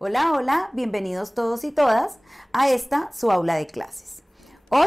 Hola, hola, bienvenidos todos y todas a esta su aula de clases. Hoy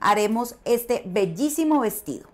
haremos este bellísimo vestido.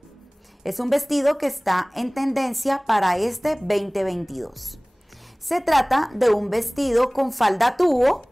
Es un vestido que está en tendencia para este 2022. Se trata de un vestido con falda tubo,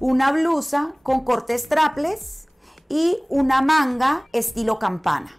una blusa con cortes traples y una manga estilo campana.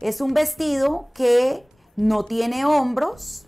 Es un vestido que no tiene hombros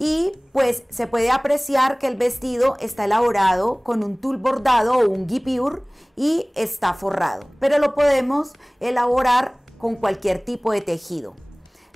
y pues se puede apreciar que el vestido está elaborado con un tul bordado o un guipure y está forrado, pero lo podemos elaborar con cualquier tipo de tejido.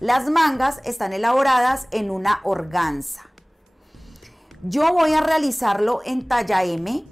Las mangas están elaboradas en una organza. Yo voy a realizarlo en talla M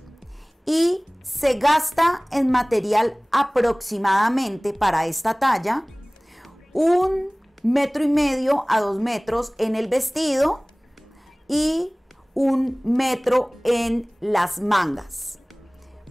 y se gasta en material aproximadamente para esta talla un metro y medio a dos metros en el vestido y un metro en las mangas.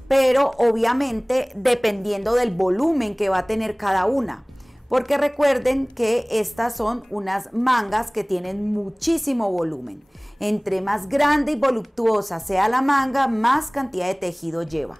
Pero obviamente dependiendo del volumen que va a tener cada una. Porque recuerden que estas son unas mangas que tienen muchísimo volumen. Entre más grande y voluptuosa sea la manga, más cantidad de tejido lleva.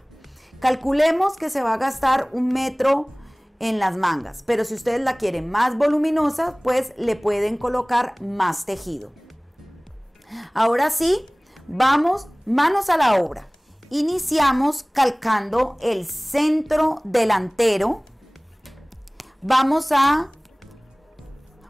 Calculemos que se va a gastar un metro en las mangas, pero si ustedes la quieren más voluminosa, pues le pueden colocar más tejido. Ahora sí, vamos manos a la obra. Iniciamos calcando el centro delantero. Vamos a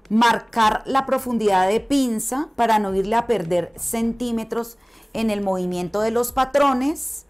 marcar la profundidad de pinza para no irle a perder centímetros en el movimiento de los patrones.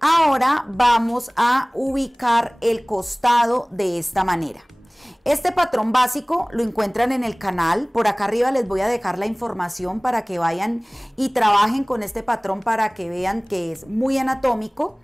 Ahora vamos a ubicar el costado de esta manera. Este patrón básico lo encuentran en el canal. Por acá arriba les voy a dejar la información para que vayan y trabajen con este patrón para que vean que es muy anatómico.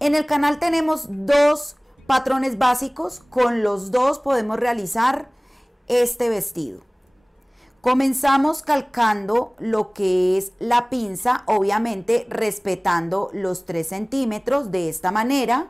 En el canal tenemos dos patrones básicos. Con los dos podemos realizar este vestido. Comenzamos calcando lo que es la pinza, obviamente respetando los 3 centímetros de esta manera.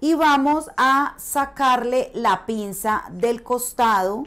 Y vamos a sacarle la pinza del costado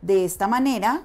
de esta manera.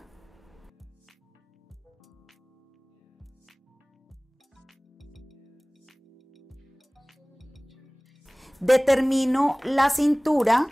Determino la cintura.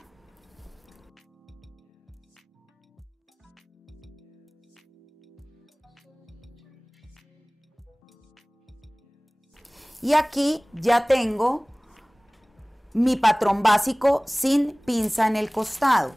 Y aquí ya tengo mi patrón básico sin pinza en el costado.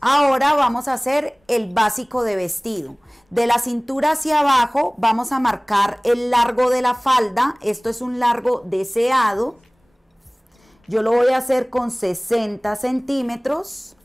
Ahora vamos a hacer el básico de vestido. De la cintura hacia abajo vamos a marcar el largo de la falda. Esto es un largo deseado. Yo lo voy a hacer con 60 centímetros.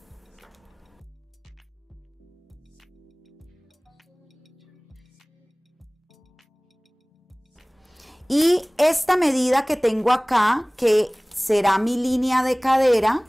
Y esta medida que tengo acá, que será mi línea de cadera,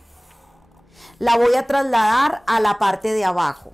la voy a trasladar a la parte de abajo.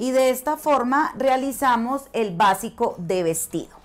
y de esta forma realizamos el básico de vestido.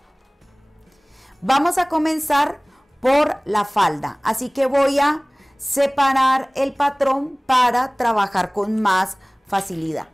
Vamos a comenzar por la falda, así que voy a separar el patrón para trabajar con más facilidad.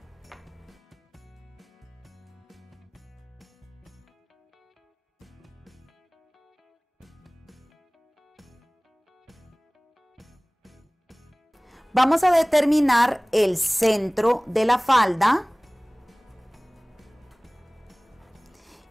Vamos a determinar el centro de la falda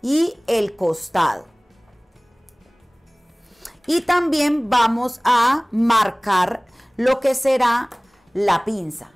y el costado. Y también vamos a marcar lo que será la pinza.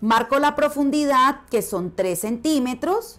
Marco la profundidad que son 3 centímetros.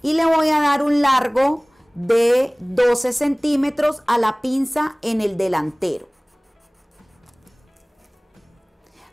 Y le voy a dar un largo de 12 centímetros a la pinza en el delantero.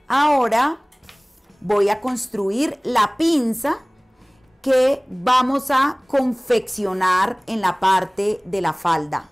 Ahora voy a construir la pinza que vamos a confeccionar en la parte de la falda.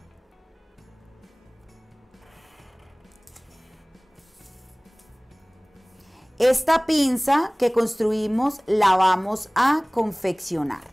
Esta pinza que construimos la vamos a confeccionar.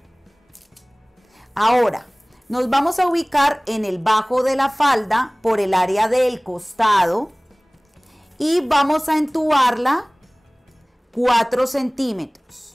Ahora, nos vamos a ubicar en el bajo de la falda por el área del costado y vamos a entubarla 4 centímetros.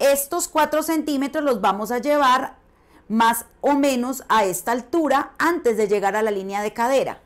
Estos 4 centímetros los vamos a llevar más o menos a esta altura antes de llegar a la línea de cadera.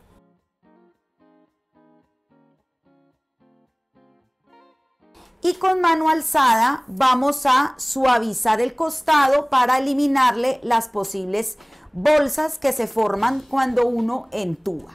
y con mano alzada vamos a suavizar el costado para eliminarle las posibles bolsas que se forman cuando uno entuba.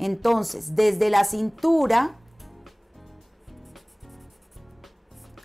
Entonces, desde la cintura,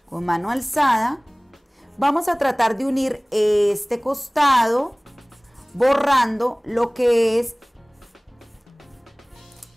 con mano alzada, vamos a tratar de unir este costado borrando lo que es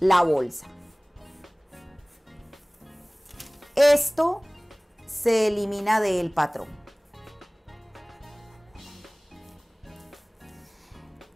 la bolsa. Esto se elimina del patrón.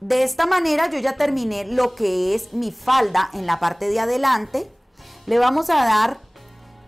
De esta manera yo ya terminé lo que es mi falda en la parte de adelante. Le vamos a dar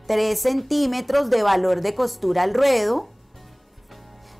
3 centímetros de valor de costura al ruedo.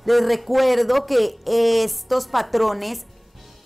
Les recuerdo que estos patrones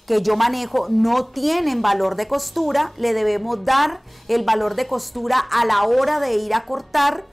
que yo manejo no tienen valor de costura. Le debemos dar el valor de costura a la hora de ir a cortar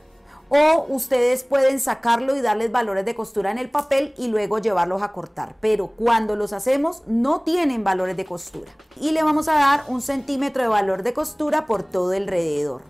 o ustedes pueden sacarlo y darles valores de costura en el papel y luego llevarlos a cortar. Pero cuando los hacemos no tienen valores de costura. Y le vamos a dar un centímetro de valor de costura por todo alrededor.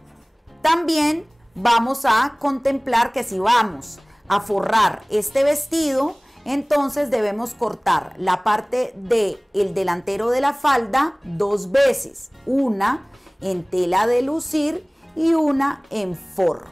También vamos a contemplar que si vamos a forrar este vestido, entonces debemos cortar la parte del el delantero de la falda dos veces, una en tela de lucir y una en forro.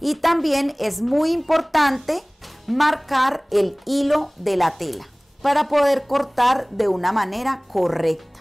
Y también es muy importante marcar el hilo de la tela para poder cortar de una manera correcta.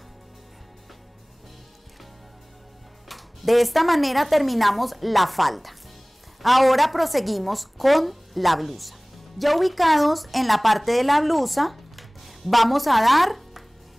De esta manera terminamos la falda. Ahora proseguimos con la blusa. Ya ubicados en la parte de la blusa, vamos a dar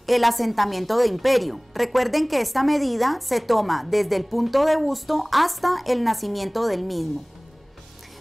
el asentamiento de imperio. Recuerden que esta medida se toma desde el punto de busto hasta el nacimiento del mismo.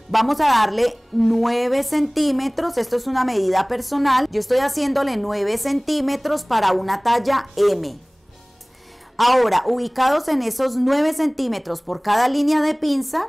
Vamos a darle 9 centímetros, esto es una medida personal, yo estoy haciéndole 9 centímetros para una talla M. Ahora, ubicados en esos 9 centímetros por cada línea de pinza,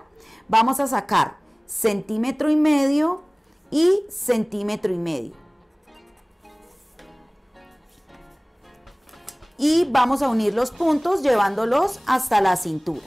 vamos a sacar centímetro y medio y centímetro y medio. Y vamos a unir los puntos llevándolos hasta la cintura.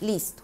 Listo.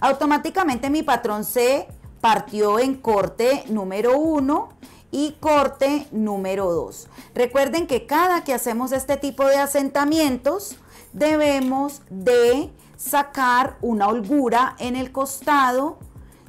Automáticamente mi patrón se partió en corte número 1 y corte número 2. Recuerden que cada que hacemos este tipo de asentamientos debemos de sacar una holgura en el costado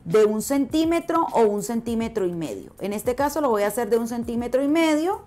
de un centímetro o un centímetro y medio. En este caso lo voy a hacer de un centímetro y medio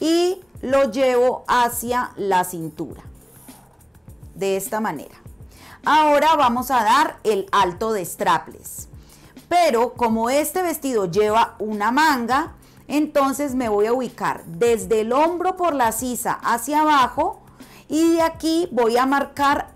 y lo llevo hacia la cintura. De esta manera. Ahora vamos a dar el alto de straples. Pero como este vestido lleva una manga, entonces me voy a ubicar desde el hombro por la sisa hacia abajo y de aquí voy a marcar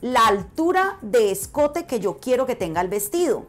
la altura de escote que yo quiero que tenga el vestido.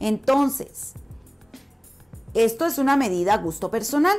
Entonces, esto es una medida a gusto personal.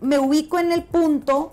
Me ubico en el punto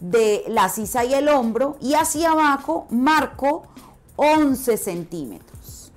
de la sisa y el hombro y hacia abajo marco 11 centímetros.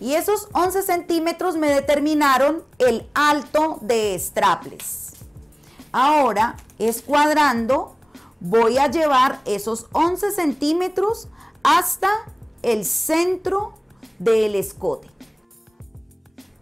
Y esos 11 centímetros me determinaron el alto de straples. Ahora, escuadrando, voy a llevar esos 11 centímetros hasta el centro del escote.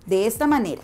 De esta manera.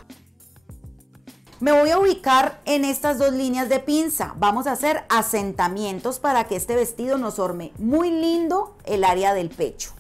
Me voy a ubicar en estas dos líneas de pinza. Vamos a hacer asentamientos para que este vestido nos forme muy lindo el área del pecho.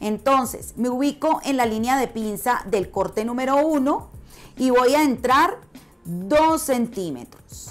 Entonces, me ubico en la línea de pinza del corte número 1 y voy a entrar 2 centímetros.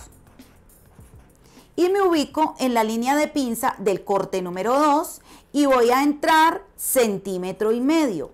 Y me ubico en la línea de pinza del corte número 2 y voy a entrar centímetro y medio.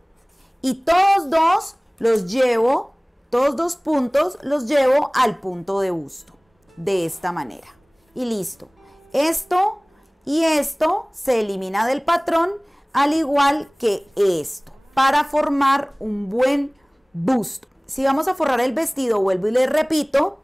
Y todos dos los llevo, todos dos puntos los llevo al punto de busto. De esta manera. Y listo. Esto y esto se elimina del patrón al igual que esto para formar un buen busto. Si vamos a forrar el vestido, vuelvo y les repito,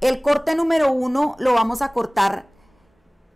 el corte número uno lo vamos a cortar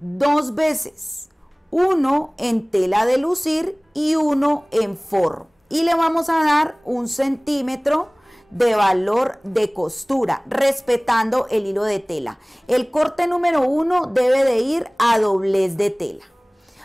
dos veces. Uno en tela de lucir y uno en forro. Y le vamos a dar un centímetro de valor de costura, respetando el hilo de tela. El corte número uno debe de ir a doblez de tela.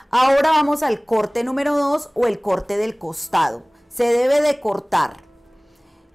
Ahora vamos al corte número dos o el corte del costado. Se debe de cortar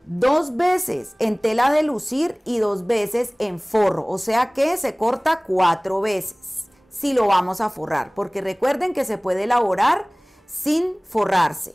dos veces en tela de lucir y dos veces en forro. O sea que se corta cuatro veces si lo vamos a forrar. Porque recuerden que se puede elaborar sin forrarse.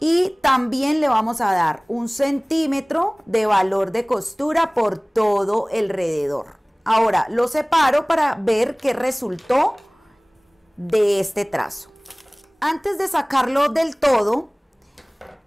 Y también le vamos a dar un centímetro de valor de costura por todo alrededor. Ahora lo separo para ver qué resultó de este trazo. Antes de sacarlo del todo,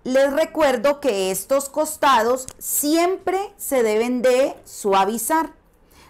les recuerdo que estos costados siempre se deben de suavizar.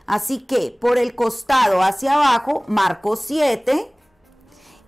Así que por el costado hacia abajo marco 7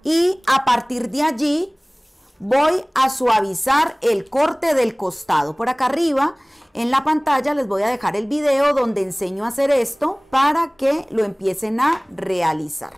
y a partir de allí voy a suavizar el corte del costado. Por acá arriba en la pantalla les voy a dejar el video donde enseño a hacer esto para que lo empiecen a realizar.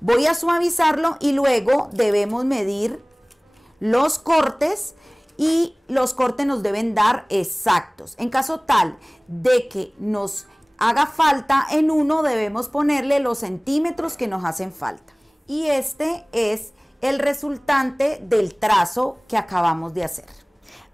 Voy a suavizarlo y luego debemos medir los cortes y los cortes nos deben dar exactos. En caso tal de que nos haga falta en uno, debemos ponerle los centímetros que nos hacen falta. Y este es el resultante del trazo que acabamos de hacer.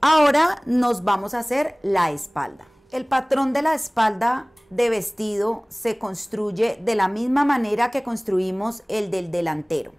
Ahora nos vamos a hacer la espalda. El patrón de la espalda de vestido se construye de la misma manera que construimos el del delantero.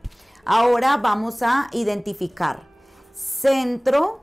Ahora vamos a identificar centro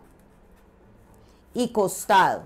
y costado.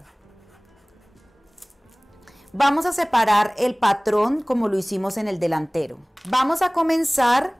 Vamos a separar el patrón como lo hicimos en el delantero. Vamos a comenzar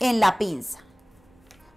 en la pinza.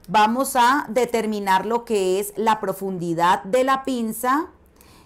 Vamos a determinar lo que es la profundidad de la pinza.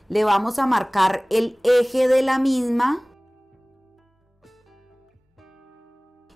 Le vamos a marcar el eje de la misma.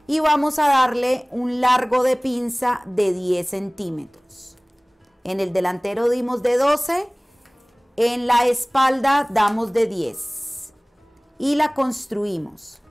Y vamos a darle un largo de pinza de 10 centímetros. En el delantero dimos de 12, en la espalda damos de 10 y la construimos.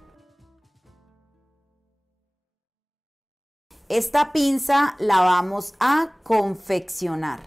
Esta pinza la vamos a confeccionar.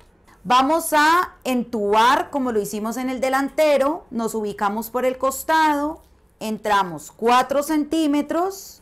Vamos a entubar como lo hicimos en el delantero, nos ubicamos por el costado, entramos 4 centímetros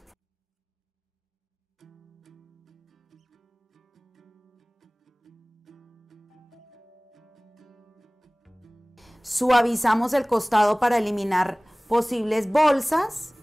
Suavizamos el costado para eliminar posibles bolsas.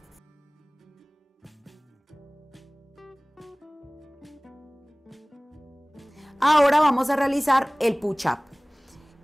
Ahora vamos a realizar el push-up.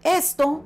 Esto,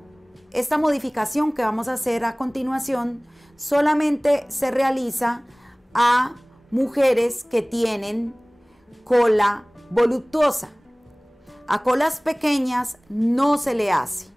esta modificación que vamos a hacer a continuación, solamente se realiza a mujeres que tienen cola voluptuosa. A colas pequeñas no se le hace.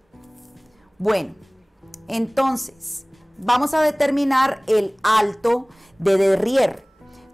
Bueno, entonces, vamos a determinar el alto de derrier.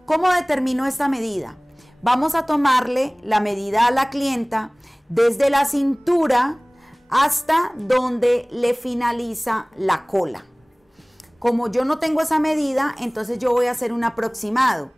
¿Cómo determino esta medida? Vamos a tomarle la medida a la clienta desde la cintura hasta donde le finaliza la cola. Como yo no tengo esa medida, entonces yo voy a hacer un aproximado.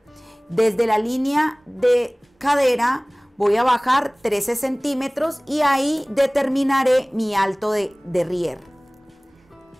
Desde la línea de cadera voy a bajar 13 centímetros y ahí determinaré mi alto de derrier.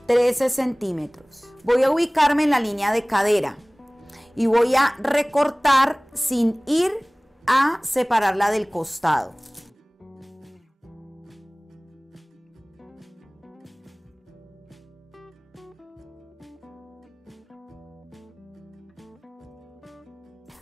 13 centímetros. Voy a ubicarme en la línea de cadera y voy a recortar sin ir a separarla del costado.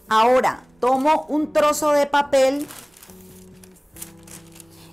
Ahora tomo un trozo de papel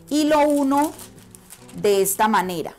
y lo uno de esta manera.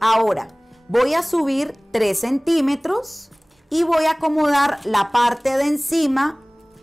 Ahora, voy a subir 3 centímetros y voy a acomodar la parte de encima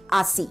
así,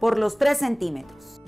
por los 3 centímetros.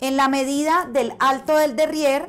En la medida del alto del derrier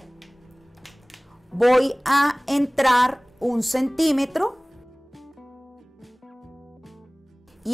voy a entrar un centímetro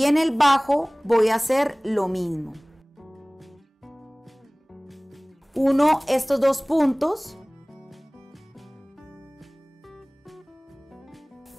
en el bajo voy a hacer lo mismo. Uno estos dos puntos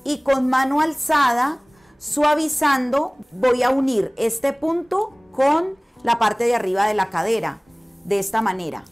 y con mano alzada, suavizando, voy a unir este punto con la parte de arriba de la cadera, de esta manera.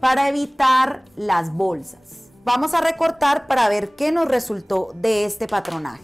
Para evitar las bolsas. Vamos a recortar para ver qué nos resultó de este patronaje.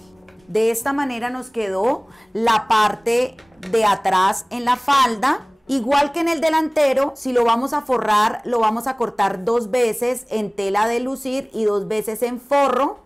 De esta manera nos quedó la parte de atrás en la falda. Igual que en el delantero, si lo vamos a forrar, lo vamos a cortar dos veces en tela de lucir y dos veces en forro.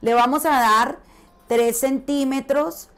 Le vamos a dar 3 centímetros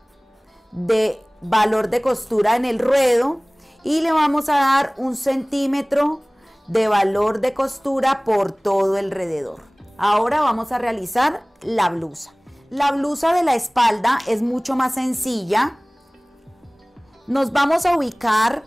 de valor de costura en el ruedo y le vamos a dar un centímetro de valor de costura por todo alrededor. Ahora vamos a realizar la blusa. La blusa de la espalda es mucho más sencilla. Nos vamos a ubicar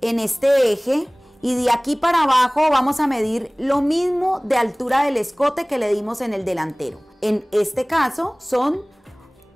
en este eje y de aquí para abajo vamos a medir lo mismo de altura del escote que le dimos en el delantero. En este caso son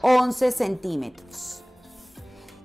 11 centímetros.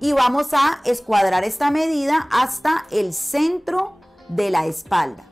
Y vamos a escuadrar esta medida hasta el centro de la espalda.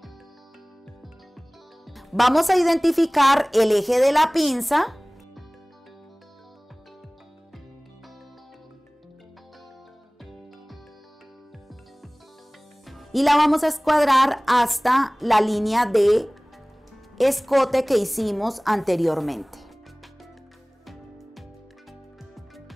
Vamos a identificar el eje de la pinza. Y la vamos a escuadrar hasta la línea de escote que hicimos anteriormente.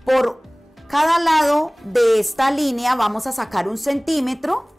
Por cada lado de esta línea vamos a sacar un centímetro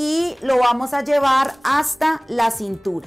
y lo vamos a llevar hasta la cintura.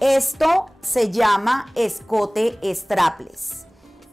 Esto se llama escote strapless.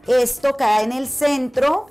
Esto cae en el centro,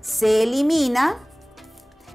se elimina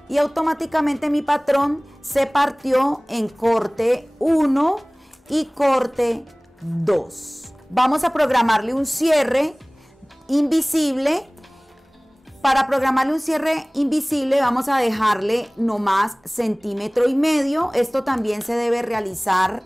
y automáticamente mi patrón se partió en corte 1 y corte 2. Vamos a programarle un cierre invisible para programarle un cierre invisible vamos a dejarle no más centímetro y medio. Esto también se debe realizar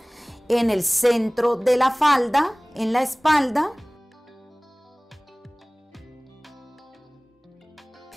en el centro de la falda, en la espalda.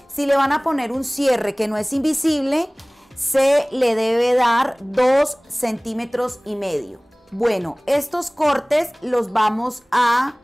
Si le van a poner un cierre que no es invisible, se le debe dar dos centímetros y medio. Bueno, estos cortes los vamos a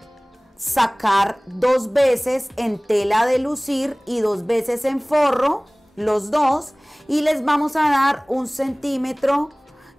sacar dos veces en tela de lucir y dos veces en forro, los dos, y les vamos a dar un centímetro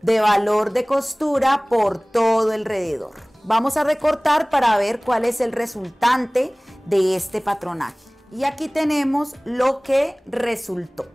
de valor de costura por todo alrededor. Vamos a recortar para ver cuál es el resultante de este patronaje. Y aquí tenemos lo que resultó.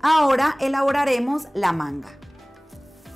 Ahora elaboraremos la manga.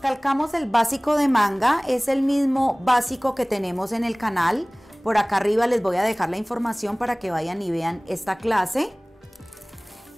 Calcamos el básico de manga, es el mismo básico que tenemos en el canal. Por acá arriba les voy a dejar la información para que vayan y vean esta clase.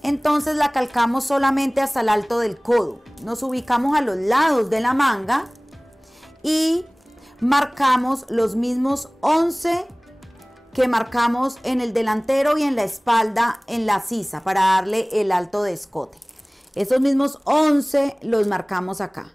Entonces la calcamos solamente hasta el alto del codo. Nos ubicamos a los lados de la manga y marcamos los mismos 11 que marcamos en el delantero y en la espalda en la sisa para darle el alto de escote. Esos mismos 11 los marcamos acá.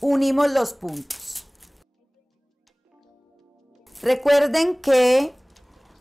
Unimos los puntos. Recuerden que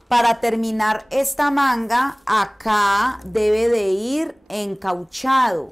para terminar esta manga, acá debe de ir encauchado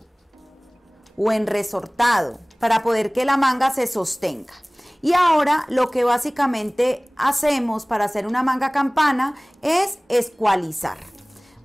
o en resortado para poder que la manga se sostenga. Y ahora lo que básicamente hacemos para hacer una manga campana es escualizar.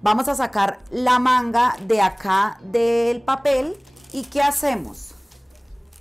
Vamos a sacar la manga de acá del papel y ¿qué hacemos?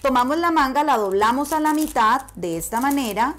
Tomamos la manga, la doblamos a la mitad de esta manera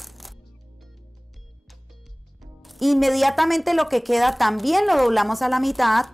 Inmediatamente lo que queda también lo doblamos a la mitad.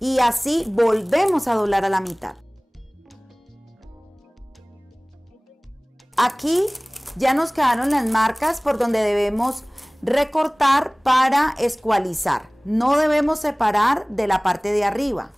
y así volvemos a doblar a la mitad. Aquí ya nos quedaron las marcas por donde debemos recortar para escualizar. No debemos separar de la parte de arriba.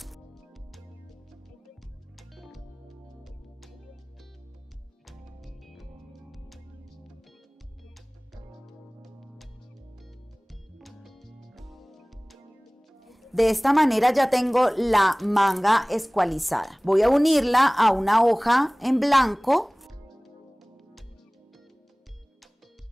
De esta manera ya tengo la manga escualizada. Voy a unirla a una hoja en blanco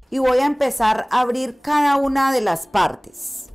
y voy a empezar a abrir cada una de las partes.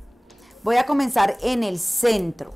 Voy a comenzar en el centro.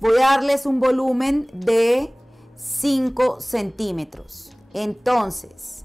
Voy a darles un volumen de 5 centímetros. Entonces,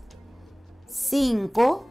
5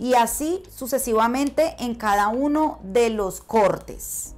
y así sucesivamente en cada uno de los cortes.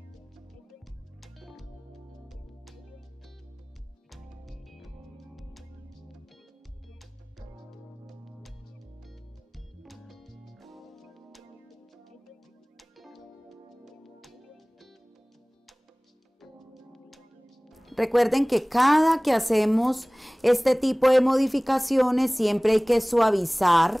Recuerden que cada que hacemos este tipo de modificaciones siempre hay que suavizar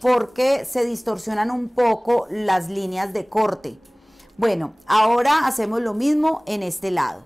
porque se distorsionan un poco las líneas de corte. Bueno, ahora hacemos lo mismo en este lado.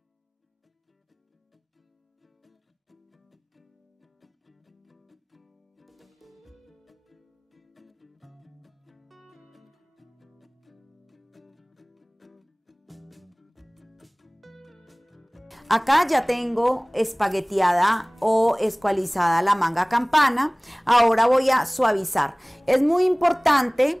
Acá ya tengo espagueteada o escualizada la manga campana. Ahora voy a suavizar. Es muy importante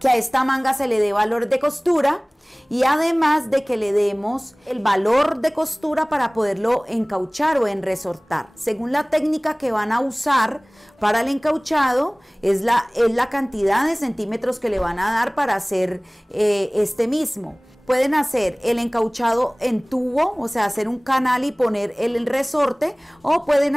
que a esta manga se le dé valor de costura y además de que le demos el valor de costura para poderlo encauchar o enresortar. Según la técnica que van a usar para el encauchado, es la, es la cantidad de centímetros que le van a dar para hacer eh, este mismo. Pueden hacer el encauchado en tubo, o sea, hacer un canal y poner el resorte, o pueden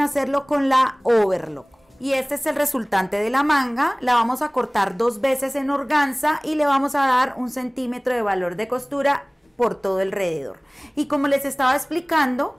hacerlo con la overlock. Y este es el resultante de la manga. La vamos a cortar dos veces en organza y le vamos a dar un centímetro de valor de costura por todo alrededor. Y como les estaba explicando,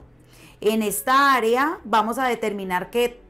en esta área vamos a determinar qué,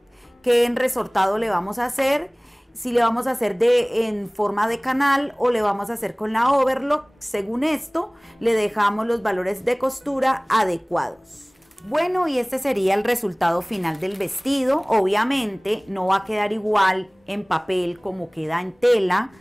qué resortado le vamos a hacer si le vamos a hacer de, en forma de canal o le vamos a hacer con la overlock. Según esto, le dejamos los valores de costura adecuados. Bueno, y este sería el resultado final del vestido. Obviamente no va a quedar igual en papel como queda en tela,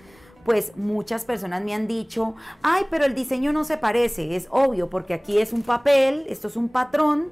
pues muchas personas me han dicho, ay, pero el diseño no se parece. Es obvio, porque aquí es un papel, esto es un patrón,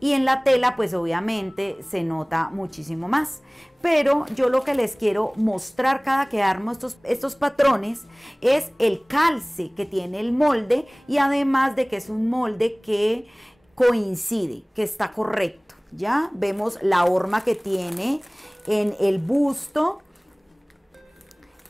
y en la tela pues obviamente se nota muchísimo más. Pero yo lo que les quiero mostrar cada que armo estos, estos patrones es el calce que tiene el molde y además de que es un molde que coincide, que está correcto. Ya vemos la horma que tiene en el busto.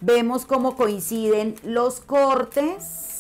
Vemos cómo coinciden los cortes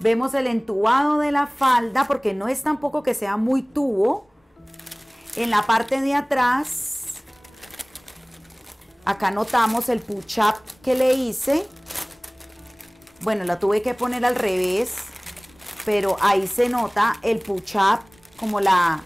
Vemos el entubado de la falda, porque no es tampoco que sea muy tubo. En la parte de atrás, acá notamos el push-up que le hice. Bueno, la tuve que poner al revés, pero ahí se nota el push-up, como la,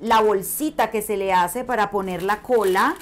la bolsita que se le hace para poner la cola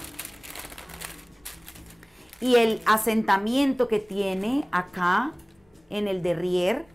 y el asentamiento que tiene acá en el derrier,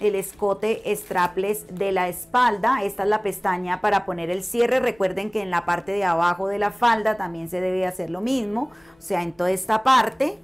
el escote strapless de la espalda. Esta es la pestaña para poner el cierre. Recuerden que en la parte de abajo de la falda también se debe hacer lo mismo, o sea, en toda esta parte.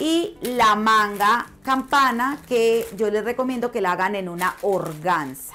Y la manga campana que yo les recomiendo que la hagan en una organza.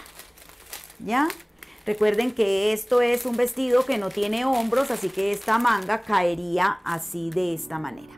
¿Ya? Recuerden que esto es un vestido que no tiene hombros, así que esta manga caería así de esta manera.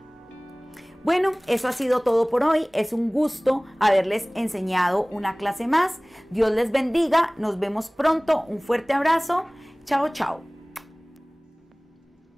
Bueno, eso ha sido todo por hoy. Es un gusto haberles enseñado una clase más. Dios les bendiga. Nos vemos pronto. Un fuerte abrazo. Chao, chao.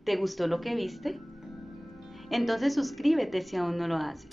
¿Te gustó lo que viste? Entonces suscríbete si aún no lo haces.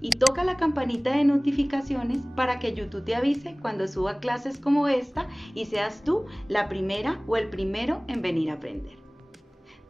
Y toca la campanita de notificaciones para que YouTube te avise cuando suba clases como esta y seas tú la primera o el primero en venir a aprender.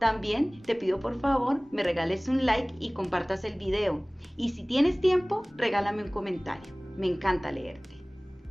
También te pido por favor me regales un like y compartas el video. Y si tienes tiempo, regálame un comentario. Me encanta leerte.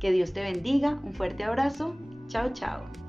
Que Dios te bendiga. Un fuerte abrazo. Chao, chao.